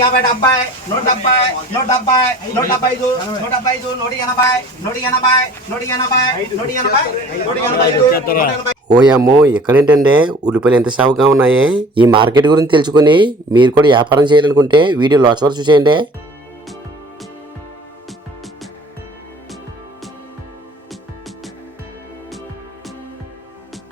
యాభై డెబ్బై నూట డెబ్బై నూట డెబ్బై నూట డెబ్బై ఐదు నూట డెబ్బై ఐదు నూట ఎనభై నూట ఎనభై నూట ఎనభై నూట ఎనభై నూట ఎనభై. ఐదు ఓయమ్మో ఎక్కడేంటంటే ఉల్లిపాయలు ఎంత చౌకగా ఉన్నాయి? ఈ మార్కెట్ గురించి తెలుసుకుని మీరు కూడా వ్యాపారం చేయాలనుకుంటే వీడియో లాస్ట్ వరకు చూసేయండి.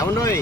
ఏమండోయ్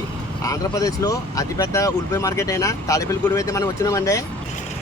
ఆంధ్రప్రదేశ్లో అతిపెద్ద ఉల్లిపాయ మార్కెట్ అయినా తాడేపల్లిగూడెం అయితే మనం వచ్చినామండి.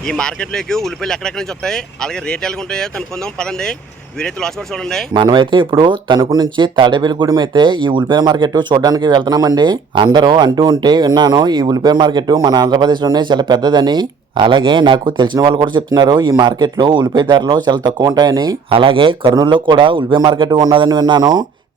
ఈ మార్కెట్లోకి ఉల్లిపాయలు ఎక్కడెక్కడ నుంచి వస్తాయి? అలాగే రేట్ ఎలా ఉంటాయో కనుక్కుందాం. పదండి. వీడైతే లాస్ట్ వరకు చూడండి. మనమైతే ఇప్పుడు తణుకు నుంచి తాడేపల్లిగూడెం అయితే ఈ ఉల్లిపాయల మార్కెట్ చూడడానికి వెళ్తున్నామండి. అందరూ అంటూ ఉంటే విన్నాను ఈ ఉల్లిపాయల మార్కెట్ మన ఆంధ్రప్రదేశ్లోనే చాలా పెద్దదని. అలాగే నాకు తెలిసిన వాళ్ళు కూడా చెప్తున్నారు ఈ మార్కెట్లో ఉల్లిపాయ ధరలు చాలా తక్కువ ఉంటాయని. అలాగే కర్నూలులో కూడా ఉల్లిపాయ మార్కెట్ ఉన్నదని విన్నాను.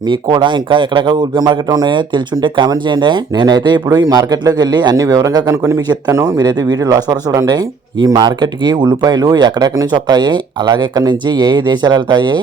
మీకు కూడా ఇంకా ఎక్కడెక్కడ ఉల్లిపాయ మార్కెట్ ఉన్నాయో తెలుసుంటే కామెంట్ చేయండి. నేనైతే ఇప్పుడు ఈ మార్కెట్లోకి వెళ్ళి అన్ని వివరంగా కనుక్కొని మీకు చెప్తాను. మీరైతే వీడియో లాస్ట్ వరకు చూడండి. ఈ మార్కెట్కి ఉల్లిపాయలు ఎక్కడెక్కడి నుంచి వస్తాయి అలాగే ఇక్కడ నుంచి ఏ ఏ దేశాలు వెళ్తాయి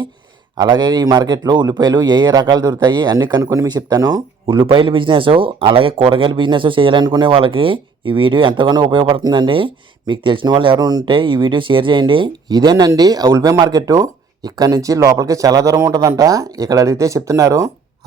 అలాగే ఈ మార్కెట్లో ఉల్లిపాయలు ఏ ఏ రకాలు దొరుకుతాయి అన్ని కనుక్కొని మీకు చెప్తాను. ఉల్లిపాయల బిజినెస్ అలాగే కూరగాయల బిజినెస్ చేయాలనుకునే వాళ్ళకి ఈ వీడియో ఎంతగానో ఉపయోగపడుతుందండి. మీకు తెలిసిన వాళ్ళు ఎవరు ఉంటే ఈ వీడియో షేర్ చేయండి. ఇదేనండి ఆ ఉల్లిపాయ మార్కెట్. ఇక్కడ నుంచి లోపలికి చాలా దూరం ఉంటుందంట. ఇక్కడ అడిగితే చెప్తున్నారు.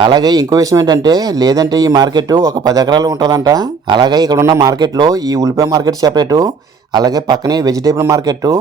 అలాగే ఇంకో విషయం ఏంటంటే లేదంటే ఈ మార్కెట్ ఒక పది ఎకరాలు ఉంటుందంట. అలాగే ఇక్కడ ఉన్న మార్కెట్లో ఈ ఉల్లిపాయ మార్కెట్ సెపరేటు అలాగే పక్కనే వెజిటేబుల్ మార్కెట్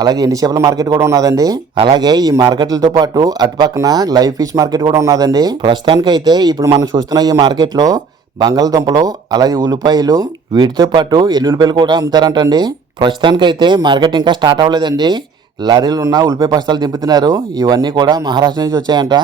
అలాగే ఎండి చేపల మార్కెట్ కూడా ఉన్నదండి. అలాగే ఈ మార్కెట్లతో పాటు అటుపక్కన లైవ్ ఫిష్ మార్కెట్ కూడా ఉన్నదండి. ప్రస్తుతానికి అయితే ఇప్పుడు మనం చూస్తున్న ఈ మార్కెట్లో బంగాళదుంపలు అలాగే ఉల్లిపాయలు వీటితో పాటు ఎల్లుల్లిపాయలు కూడా అమ్ముతారంటండి. ప్రస్తుతానికి అయితే మార్కెట్ ఇంకా స్టార్ట్ అవ్వలేదండి. లారీలు ఉన్న ఉల్లిపాయ బస్తాలు దింపుతున్నారు. ఇవన్నీ కూడా మహారాష్ట్ర నుంచి వచ్చాయంట.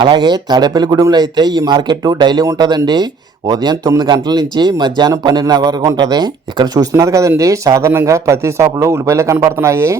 అలాగే తాడేపల్లిగూడెంలో అయితే ఈ మార్కెట్ డైలీ ఉంటుందండి. ఉదయం తొమ్మిది గంటల నుంచి మధ్యాహ్నం పన్నెండున్నర వరకు ఉంటుంది. ఇక్కడ చూస్తున్నారు కదండి సాధారణంగా ప్రతి షాపులో ఉల్లిపాయలు కనబడుతున్నాయి.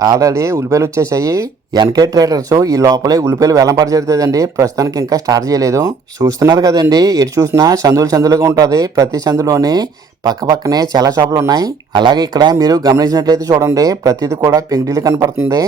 ఆల్రెడీ ఉల్లిపాయలు వచ్చేసాయి. ఎన్కే ట్రేడర్స్ ఈ లోపలే ఉల్లిపాయలు వేలంపాటు జరుగుతుందండి. ప్రస్తుతానికి ఇంకా స్టార్ట్ చేయలేదు. చూస్తున్నారు కదండి ఎటు చూసినా సందులు సందులుగా ఉంటుంది. ప్రతి సందులోని పక్క పక్కనే చాలా షాపులు ఉన్నాయి. అలాగే ఇక్కడ మీరు గమనించినట్లయితే చూడండి ప్రతిది కూడా పెంకుటిల్లు కనపడుతుంది.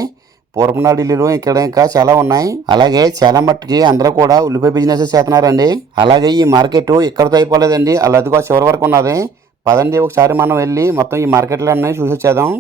పూర్వనాడు ఇల్లులు ఇక్కడ ఇంకా చాలా ఉన్నాయి. అలాగే చాలా మట్టుకి అందరూ కూడా ఉల్లిపాయ బిజినెస్ చేస్తున్నారండి. అలాగే ఈ మార్కెట్ ఇక్కడతో అయిపోలేదండి. అలా అదిగో చివరి వరకు ఉన్నది. పదండి ఒకసారి మనం వెళ్ళి మొత్తం ఈ మార్కెట్లన్నీ చూసి వచ్చేద్దాం.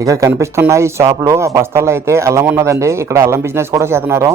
ఇక్కడ కనిపిస్తున్న ఈ షాప్లో ఆ బస్తాల్లో అయితే అల్లం ఉన్నదండి. ఇక్కడ అల్లం బిజినెస్ కూడా చేస్తున్నారు.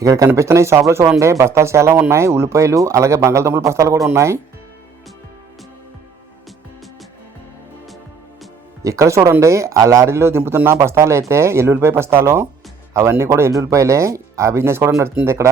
ఇక్కడ కనిపిస్తున్న ఈ షాప్లో చూడండి. బస్తాలు చాలా ఉన్నాయి. ఉల్లిపాయలు అలాగే బంగాళదుంపల బస్తాలు కూడా ఉన్నాయి. ఇక్కడ చూడండి ఆ లారీలో దింపుతున్న బస్తాలు అయితే ఎల్లుల్లిపాయ బస్తాలు అవన్నీ కూడా ఎల్లుల్లిపాయలే. ఆ బిజినెస్ కూడా నడుస్తుంది ఇక్కడ.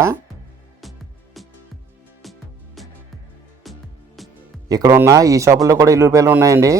ఇక్కడ ఉన్న ఈ షాపుల్లో కూడా ఎల్లుల్లిపాయలు ఉన్నాయండి.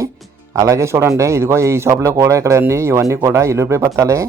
అలాగే చూడండి ఇదిగో ఈ షాపులో కూడా ఇక్కడ అన్ని ఇవన్నీ కూడా ఎల్లుల్లిపాయ పత్తాలే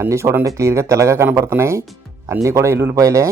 అన్నీ చూడండి క్లియర్గా తెల్లగా కనబడుతున్నాయి. అన్నీ కూడా ఎల్లుల్లిపాయలే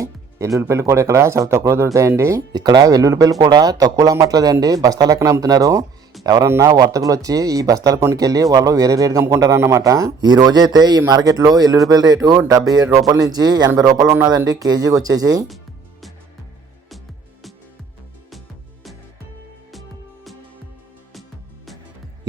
ఎల్లుల్లిపాయలు కూడా ఇక్కడ చాలా తక్కువ దొరుకుతాయండి. ఇక్కడ వెల్లుల్లిపాయలు కూడా తక్కువలో అమ్మట్లేదండి. బస్తాలు ఎక్కడ అమ్ముతున్నారు? ఎవరన్నా వర్తకులు వచ్చి ఈ బస్తాలు కొనుకెళ్ళి వాళ్ళు వేరే రేటుకి అమ్ముకుంటారన్నమాట. ఈ రోజైతే ఈ మార్కెట్లో ఎల్లుల్లిపాయల రేటు డెబ్బై ఏడు రూపాయల నుంచి ఎనభై రూపాయలు ఉన్నదండి కేజీకి వచ్చేసి.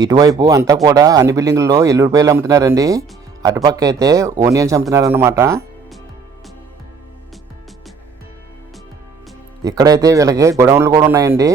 ఇటువైపు అంతా కూడా అన్ని బిల్డింగుల్లో ఎల్లుల్లిపాయలు అమ్ముతున్నారండి. అటుపక్క అయితే ఓనియన్స్ అమ్ముతున్నారన్నమాట. ఇక్కడైతే వీళ్ళకి గొడౌన్లు కూడా ఉన్నాయండి.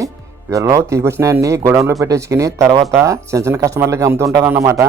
వీళ్ళు తీసుకొచ్చినాయన్ని గొడౌన్లో పెట్టేసుకుని తర్వాత చిన్న చిన్న కస్టమర్లకి అమ్ముతుంటారన్నమాట.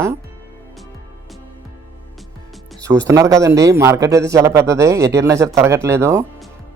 చూస్తున్నారు కదండి మార్కెట్ అయితే చాలా పెద్దది. ఎటు వెళ్ళినా సరే తరగట్లేదు.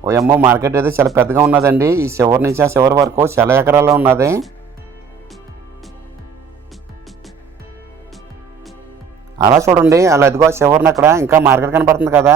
ఓయమ్మో మార్కెట్ అయితే చాలా పెద్దగా ఉన్నదండి. ఈ చివరి నుంచి ఆ చివరి వరకు చాలా ఎకరాల్లో ఉన్నది. అలా చూడండి అలా అదిగో చివరిన అక్కడ ఇంకా మార్కెట్ కనపడుతుంది కదా.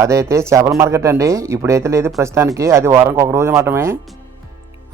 అదైతే చేపల మార్కెట్ అండి. ఇప్పుడైతే లేదు ప్రస్తుతానికి అది వారానికి ఒక రోజు మాత్రమే.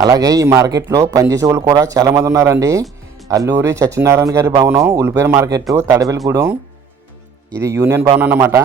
అలాగే ఈ మార్కెట్లో పనిచేసే వాళ్ళు కూడా చాలామంది ఉన్నారండి. అల్లూరి సత్యనారాయణ గారి భవనం ఉల్లిపేర మార్కెట్ తడబెల్గూడెం ఇది యూనియన్ భవన్ అన్నమాట.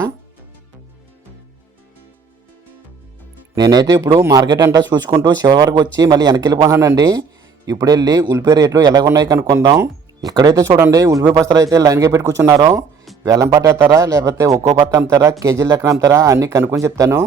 నేనైతే ఇప్పుడు మార్కెట్ అంతా చూసుకుంటూ చివరి వరకు వచ్చి మళ్ళీ వెనక్కి వెళ్ళిపోతానండి ఇప్పుడు వెళ్ళి ఉల్లిపేరు రేట్లు ఎలాగ ఉన్నాయి కనుక్కుందాం. ఇక్కడైతే చూడండి ఉల్లిపాయ బస్తాలు అయితే లైన్గా పెట్టి కూర్చున్నారు. వేలం పట్టేస్తారా లేకపోతే ఒక్కో పత్త అమ్ముతారా కేజీలు లెక్కన అమ్ముతారా అన్నీ కనుక్కొని చెప్తాను.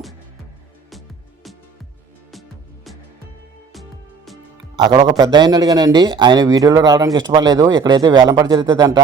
అక్కడ ఒక పెద్ద ఆయన అడిగానండి ఆయన వీడియోలో రావడానికి ఇష్టపడలేదు ఇక్కడైతే వేలంపాట జరుగుతుందంట.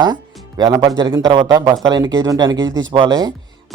వేలంపాట జరిగిన తర్వాత బస్తాలు ఎన్ని కేజీలు ఉంటే ఎన్ని కేజీలు తీసుకోవాలి.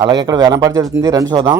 అలాగే ఇక్కడ వేలంపాట జరుగుతుంది రండి చూద్దాం.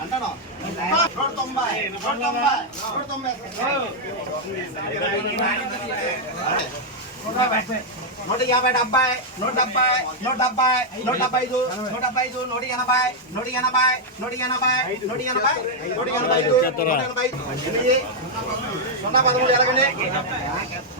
అంటాను నూట తొంభై నూట తొంభై. నూట తొంభై. నూట యాభై డెబ్బై నూట డెబ్బై నూట డెబ్బై నూట డెబ్బై ఐదు నూట డెబ్బై ఐదు నూట ఎనభై నూట ఎనభై నూట ఎనభై నూట ఎనభై నూట ఎనభై ఐదు నూట ఎనభై ఎనిమిది సున్నా పదమూడు ఎలాగండి.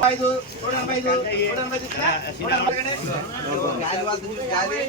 ఐదు నూట ఎనభై ఐదు నూట ఎనభై నూట ఎనభై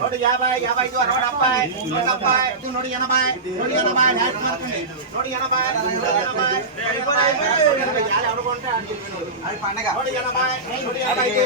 నూట యాభై యాభై ఐదు అరవై డెబ్బై నూట డెబ్బై ఇది నూట ఎనభై నూట ఎనభై ల్యాక్ మార్కండి నూట ఎనభై నూట ఎనభై నూట ఎనభై ఎవరు కొంటే ఆడికి వెళ్ళిపోయినాడు. నూట ఎనభై నూట ఎనభై ఐదు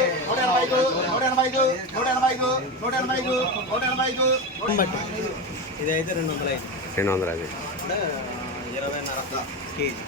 ఇదైతే రెండు వందల రెండు వందల కేజీ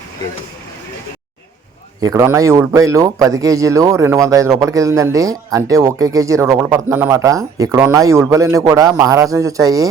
ఇక్కడ ఉన్న ఈ ఉల్లిపాయలు పది కేజీలు రెండు వందల ఐదు రూపాయలకి వెళ్ళిందండి. అంటే ఒకే కేజీ ఇరవై రూపాయలు పడుతుంది అన్నమాట ఇక్కడ ఉన్న ఈ ఉల్లిపాయలన్నీ కూడా మహారాష్ట్ర నుంచి వచ్చాయి.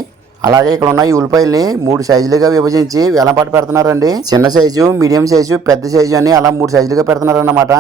అలాగే ఇక్కడ ఉన్న ఈ ఉల్లిపాయల్ని మూడు సైజులుగా విభజించి వేలంపాటు పెడుతున్నారండి. చిన్న సైజు మీడియం సైజు పెద్ద సైజు అని అలా మూడు సైజులుగా పెడుతున్నారన్నమాట.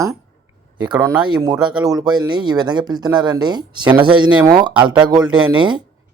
ఇక్కడ ఉన్న ఈ మూడు రకాల ఉల్లిపాయల్ని ఈ విధంగా పిలుతున్నారండి. చిన్న సైజునేమో అల్ట్రా గోల్డ్ అని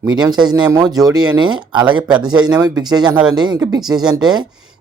మీడియం సైజునేమో జోడీ అని అలాగే పెద్ద సైజునేమో బిగ్ సైజ్ అంటున్నారండి. ఇంకా బిగ్ సైజ్ అంటే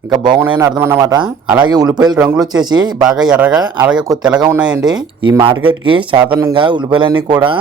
ఇంకా బాగున్నాయని అర్థం అన్నమాట. అలాగే ఉల్లిపాయలు రంగులు వచ్చేసి బాగా ఎర్రగా అలాగే కొద్ది తెల్లగా ఉన్నాయండి. ఈ మార్కెట్కి సాధారణంగా ఉల్లిపాయలన్నీ కూడా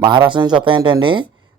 మహారాష్ట్ర నుంచి వస్తాయంటండి.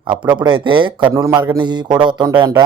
అప్పుడప్పుడు అయితే కర్నూలు మార్కెట్ నుంచి కూడా వస్తుంటాయంట.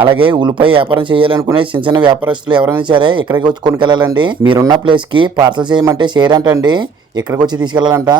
అలాగే ఉల్లిపాయ వ్యాపారం చేయాలనుకునే చిన్న చిన్న వ్యాపారస్తులు ఎవరైనా సరే ఇక్కడికి వచ్చి కొనుకెళ్ళాలండి మీరున్న ప్లేస్కి పార్సల్ చేయమంటే చేయరంటండి. ఇక్కడికి వచ్చి తీసుకెళ్ళాలంట.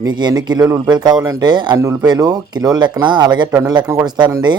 మీకు ఎన్ని కిలోలు ఉల్లిపాయలు కావాలంటే అన్ని ఉల్లిపాయలు కిలోల లెక్కన అలాగే టన్నుల లెక్కన కూడా ఇస్తారండి.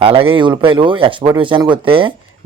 అలాగే ఈ ఉల్లిపాయలు ఎక్స్పోర్ట్ విషయానికి వస్తే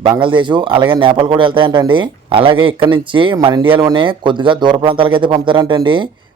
బంగ్లాదేశ్ అలాగే నేపాల్ కూడా వెళ్తాయంటండి. అలాగే ఇక్కడ నుంచి మన ఇండియాలోనే కొద్దిగా దూర ప్రాంతాలకు అయితే పంపుతారంటండి.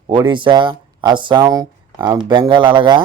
ఒడిశా అస్సాం బెంగాల్ అలాగా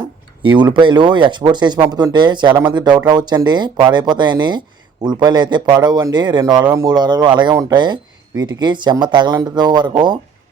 ఈ ఉల్లిపాయలు ఎక్స్పోర్ట్ చేసి పంపుతుంటే చాలామందికి డౌట్ రావచ్చండి. పాడైపోతాయని. ఉల్లిపాయలు అయితే పాడవండి రెండు వారాలు మూడు వారాలు అలాగే ఉంటాయి. వీటికి చెమ్మ తగలంత వరకు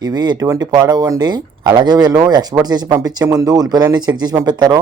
ఇవి ఎటువంటి పాడవండి అలాగే వీళ్ళు ఎక్స్పోర్ట్ చేసి పంపించే ముందు ఉల్లిపాయలన్నీ చెక్ చేసి పంపిస్తారు.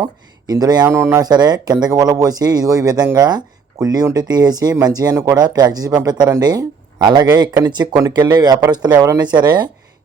ఇందులో ఏమైనా ఉన్నా సరే కిందకి వల పోసి ఇదిగో ఈ విధంగా కుళ్ళి ఉంటే తీసేసి మంచిగా కూడా ప్యాక్ చేసి పంపిస్తారండి. అలాగే ఇక్కడి నుంచి కొనుక్కెళ్ళే వ్యాపారస్తులు ఎవరైనా సరే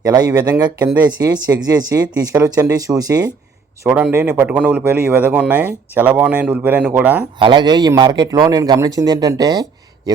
ఇలా ఈ విధంగా కింద వేసి చెక్ చేసి తీసుకెళ్ళొచ్చండి చూసి. చూడండి నేను పట్టుకున్న ఉల్లిపాయలు ఈ విధంగా ఉన్నాయి. చాలా బాగున్నాయండి ఉల్లిపాయలన్నీ కూడా. అలాగే ఈ మార్కెట్లో నేను గమనించింది ఏంటంటే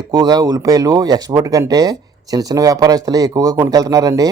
ఎక్కువగా ఉల్లిపాయలు ఎక్స్పోర్ట్ కంటే చిన్న చిన్న వ్యాపారస్తులు ఎక్కువగా కొనుకెళ్తున్నారండి.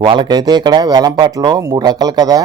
వాళ్ళకైతే ఇక్కడ వేలంపాటలో మూడు రకాలు కదా.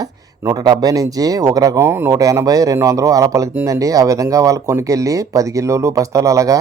నూట డెబ్బై నుంచి ఒక రకం నూట ఎనభై రెండు వందలు అలా పలుకుతుందండి. ఆ విధంగా వాళ్ళు కొనుకెళ్ళి పది కిలోలు బస్తాలు అలాగా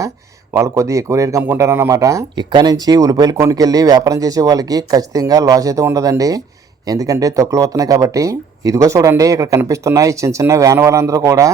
వాళ్ళు కొద్దిగా ఎక్కువ రేటుకి అమ్ముకుంటారన్నమాట. ఇక్కడ నుంచి ఉల్లిపాయలు కొనుకెళ్ళి వ్యాపారం చేసే వాళ్ళకి ఖచ్చితంగా లాస్ అయితే ఉండదండి. ఎందుకంటే తొక్కులు వస్తున్నాయి కాబట్టి. ఇదిగో చూడండి ఇక్కడ కనిపిస్తున్న ఈ చిన్న చిన్న వ్యాన్ వాళ్ళందరూ కూడా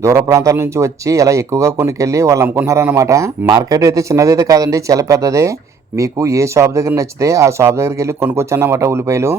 దూర ప్రాంతాల నుంచి వచ్చి ఇలా ఎక్కువగా కొనుకెళ్ళి వాళ్ళు అమ్ముకుంటున్నారన్నమాట. మార్కెట్ అయితే చిన్నదైతే కాదండి చాలా పెద్దది. మీకు ఏ షాప్ దగ్గర నచ్చితే ఆ షాప్ దగ్గరికి వెళ్ళి కొనుక్కొచ్చు అన్నమాట ఉల్లిపాయలు.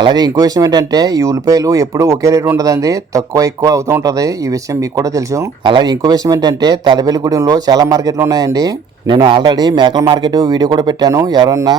అలాగే ఇంకో విషయం ఏంటంటే ఈ ఉల్లిపాయలు ఎప్పుడూ ఒకే రేటు ఉండదండి తక్కువ ఎక్కువ అవుతూ ఉంటుంది. ఈ విషయం మీకు కూడా తెలుసు. అలాగే ఇంకో విషయం ఏంటంటే తలబెల్లిగూడెంలో చాలా మార్కెట్లు ఉన్నాయండి. నేను ఆల్రెడీ మేకల మార్కెట్ వీడియో కూడా పెట్టాను. ఎవరన్నా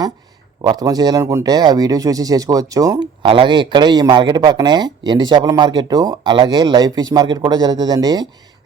వర్తకం చేయాలనుకుంటే ఆ వీడియో చూసి చేసుకోవచ్చు. అలాగే ఇక్కడ ఈ మార్కెట్ పక్కనే ఎండి చేపల మార్కెట్ అలాగే లైవ్ ఫిష్ మార్కెట్ కూడా జరుగుతుందండి.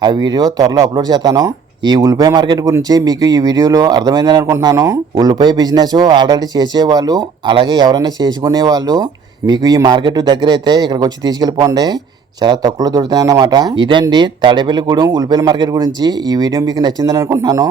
ఆ వీడియో త్వరలో అప్లోడ్ చేస్తాను. ఈ ఉల్లిపాయ మార్కెట్ గురించి మీకు ఈ వీడియోలో అర్థమైందని అనుకుంటున్నాను. ఉల్లిపాయ బిజినెస్ ఆల్రెడీ చేసేవాళ్ళు అలాగే ఎవరైనా చేసుకునే వాళ్ళు మీకు ఈ మార్కెట్ దగ్గర అయితే ఇక్కడికి వచ్చి తీసుకెళ్ళిపోండి. చాలా తక్కువలో దొరుకుతాయన్నమాట ఇదండి తాడేపల్లిగూడెం ఉల్లిపాయల మార్కెట్ గురించి ఈ వీడియో మీకు నచ్చిందని అనుకుంటున్నాను.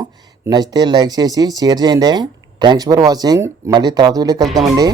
నచ్చితే లైక్ చేసి షేర్ చేయండి. థ్యాంక్స్ ఫర్ వాచింగ్ మళ్ళీ తర్వాత వీడియోకి వెళ్తామండి